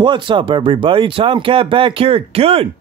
What's up, everybody? Tomcat back here again.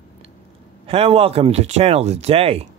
And welcome to Channel Today.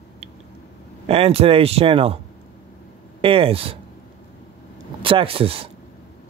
And today's channel is Texas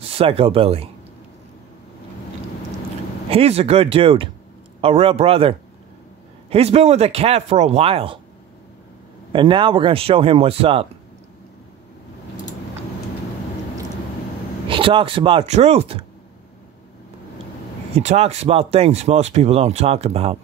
Psychobilly. He's a good dude, a real brother. He's been with the cat for a while. And now we're going to show him what's up. He talks about truth. He talks about things most people don't talk about.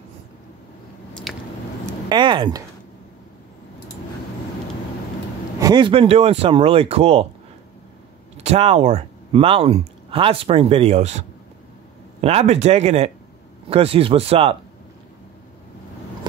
And he's been doing some really cool tower, mountain, hot spring videos. And I've been digging it because he's what's up.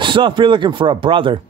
So if you're looking for a brother,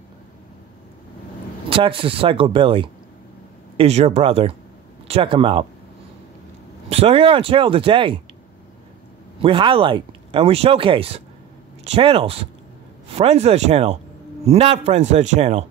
Texas Psycho Billy is your brother. Check him out. So here on Channel Today, we highlight and we showcase channels, friends of the channel, not friends of the channel,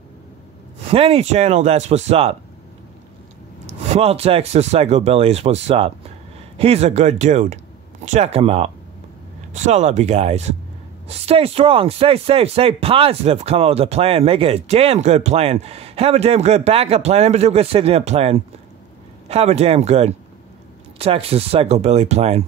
any channel that's what's up. Well, Texas Psycho Billy is what's up. He's a good dude. Check him out. So I love you guys. Stay strong, stay safe, stay positive. Come up with a plan. Make it a damn good plan. Have a damn good backup plan. Have a damn good sitting up plan. Have a damn good Texas Psycho Billy plan.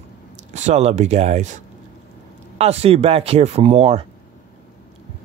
So I love you guys. I'll see you back here for more.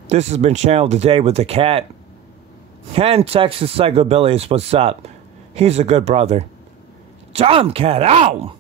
This has been Channel Today with the cat. And Texas Psycho Billy is what's up. He's a good brother. Tomcat out!